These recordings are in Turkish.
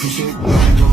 You.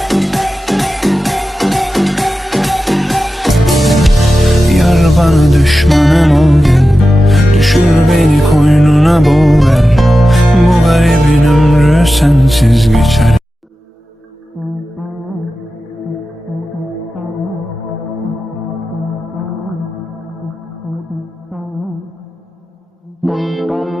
Bye.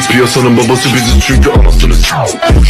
Fake piyasanın babası biziz çünkü anasını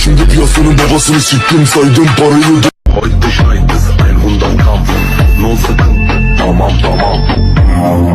Şimdi piyasanın babasını siktim saydım parayı da Heute schneit es 100 Gramm No sakın tamam tamam.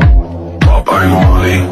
Papay Mali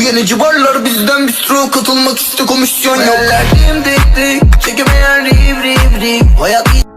yeni civarlar bizden bir sürü katılmak iste komisyon yok. Hayallerdim dik dik çekemeyen riv riv riv Hayat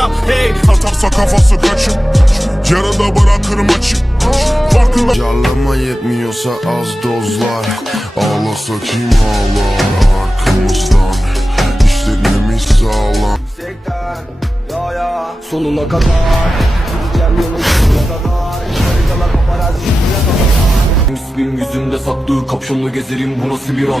içimde saklı Kapşonla gezerim bu nasıl bir adlı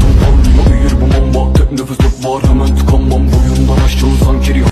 Tumparlıyor bir bu mamba. Tek nefes tut var hemen tıkanmam. Boyundan aşağı sankeri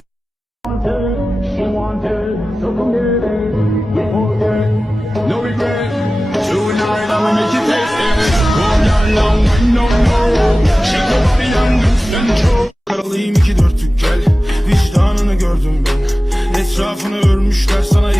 Karalıyım iki dörtlük gel Vicdanını gördüm ben. Etrafını örmüşler sana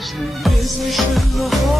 Gezmişim daha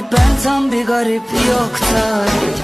garip ben tam bir garip yok tarif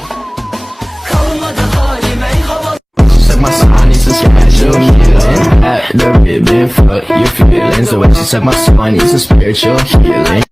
Kalmadı halim ey hava Suck my soul, I need some spiritual healing Act the rhythm, fuck your feelings. The way she suck my soul, I need spiritual healing.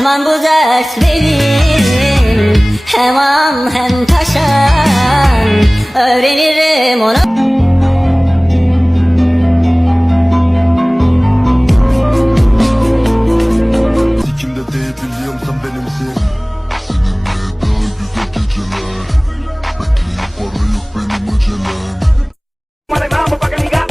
Katman bu dert benim. Hem an hem taşan. Öğrenirim onu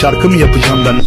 şarkı mı yapacağım ben?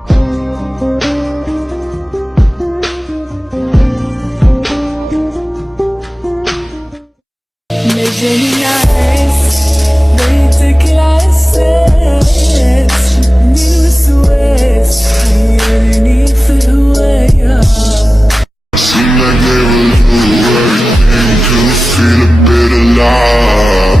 Feel a bit alive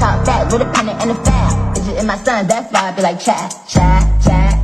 Talk that with a pen and a file. Is it in my son? That's why I be like chat, chat, chat,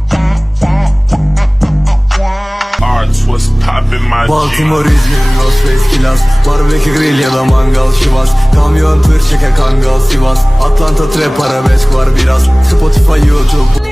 Baltimore, İzmir, Los Angeles, Kilas Barbekü grill ya da mangal şivas Kamyon, tır, çeker, kangal, Sivas Atlanta, trap, arabesk var biraz Spotify, YouTube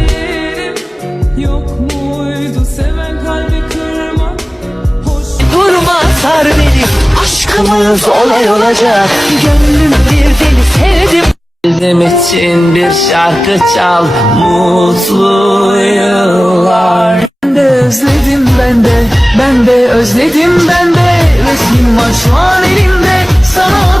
sar beni. Aşkımız olay olacak. Gönlüm bir deli sevdim. Bizim için bir şarkı çal. Mutlu yıllar. Ben de özledim ben de Ben de özledim ben de. Resmin var şu an elimde. Sana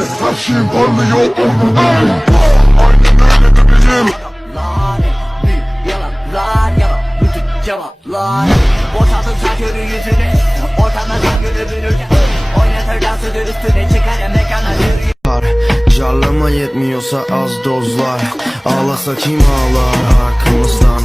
öyle Saçım parlıyor onundan Aynen öyle bebeğim Lanet bir yalanlar yalan Bütün cevaplar. Ortada saçları yüzüne Ortada saçları bürürken Oynatır dansıdır üstüne çıkar mekana yürüyün Jarlama yetmiyorsa az dozlar. Ağlasa kim ağlar aklımızdan.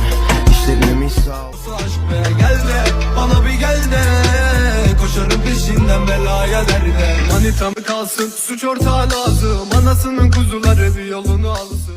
İşlerimiz sağ Saç be gel de Koşarım peşinden belaya derde Manita mı kalsın suç ortağı lazım. Anasının kuzuları bir yolunu alsın.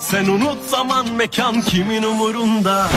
Sen unut zaman mekan kimin umurunda?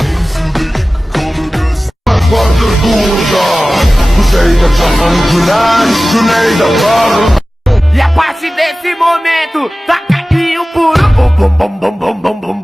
Vardır burada. Kuzeyde çakan güneş Güneyde kar E a partir desse momento, taca aí o puro. Bom bom bom bom bom bom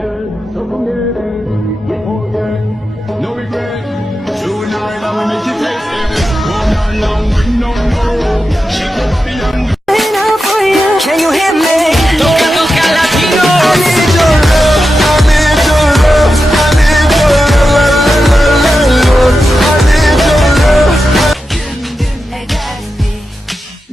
soldiers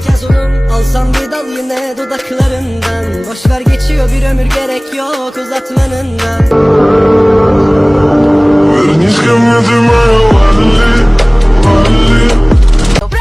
sonum Erken sonum Alsam bir dal yine dudaklarından Boşver geçiyor bir ömür gerek yok uzatmanından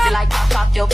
like pop, pop, yo,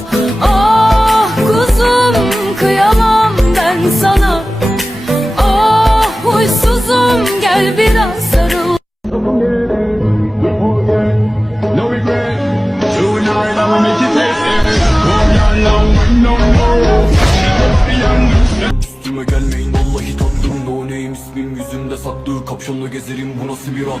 Kapşonla gezerim bu nasıl bir attı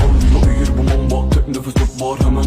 Tanrıyla büyür bu mamba Tek nefes yok var hemen.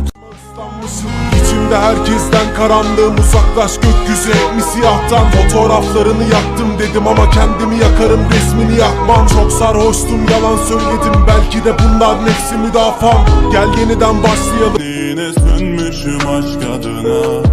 İçimde herkesten karanlığım uzaklaş gökyüzü hep mi siyahtan. Fotoğraflarını yaktım dedim ama kendimi yakarım resmini yakmam. Çok sarhoştum yalan söyledim belki de bunlar nefsi müdafam Gel yeniden başlayalım. Yine sönmüşüm aşk adına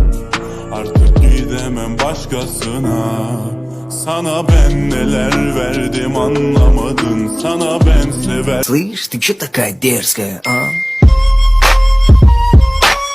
Artık gidemem başkasına Sana ben neler verdim anlamadın Sana ben sever Слышь, ты чё такая дерзкая, а?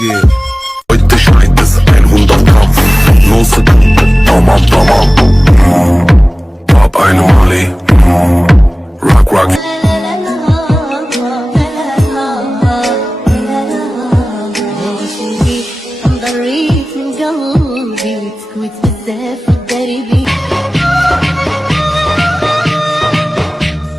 Heute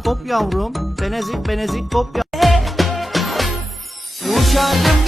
Hop yavrum benezik benezik hop yavrum Uçardım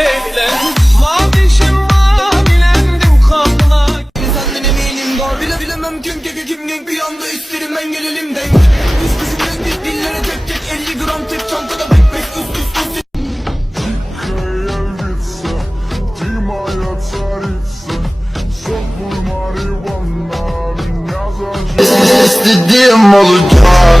İstediğim olacak.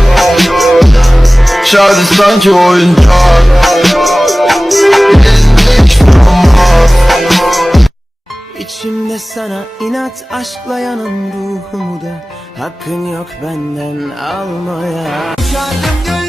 Şarkı sanki oyuncak. İçimde sana inat aşklayanın ruhumu da. Hakkın yok benden almaya. Uçardım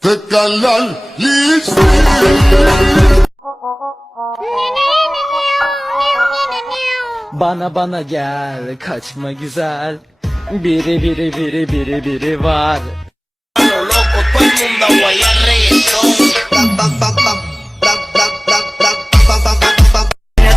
Tekerlerli Bana bana gel kaçma güzel. Biri biri biri biri biri var.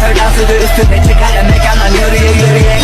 Oynatır dansıdır üstüne çıkarım mekana Yürüye yürüye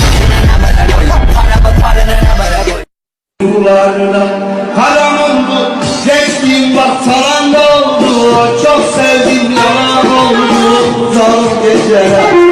Koy Haram oldu Geçtiğim oldu. Çok sevdim yalan oldu. Zor geceler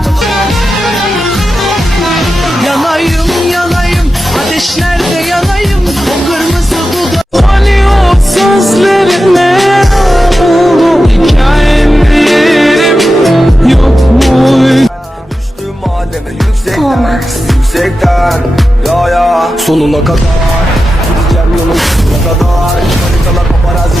kadar Gideceğim yolun sonuna kadar Haritalar paparazzi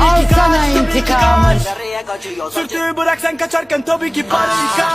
Al sana intikamı Nereye kaçıyorsun Sürtüğü bırak sen kaçarken tabii ki panika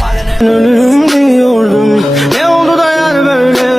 Paranın diyordum Ne oldu da yani böyle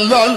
Tekerler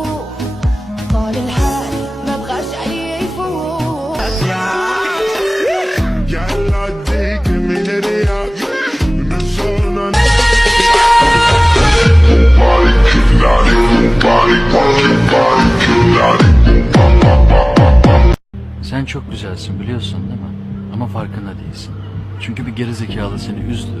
çok güzelsin biliyorsun değil mi? Ama farkında değilsin. Çünkü bir gerizekalı seni üzdü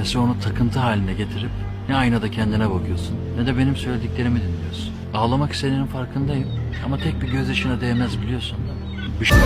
ve sen onu takıntı haline getirip ne aynada kendine bakıyorsun ne de benim söylediklerimi dinliyorsun. Ağlamak istediğinin farkındayım ama tek bir gözyaşına değmez biliyorsun değil mi? Bir şey...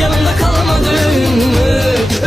Yanımda kalmadın mı?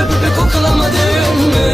Öpüp koklamadın mı?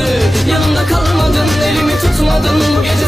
Yanımda kalmadın elimi tutmadın bu gece